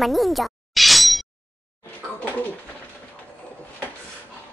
I'm a ninja. Go, go, go.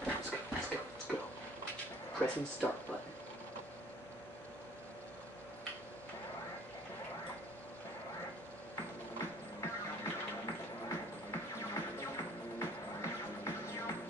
Let's go, let's go, let's go. Pressing start button.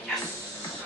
Yes!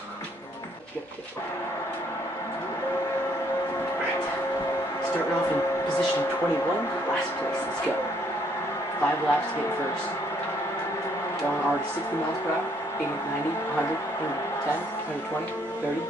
Starting off in position 21, last place. Let's go. Five laps to get first. Going already 60 miles per hour, 80, 90, 100, 110, 120, 30,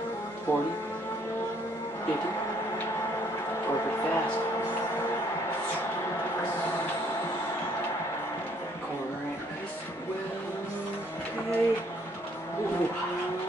40, 50. Going pretty fast. This will pay. Ooh.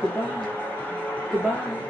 Goodbye. Goodbye.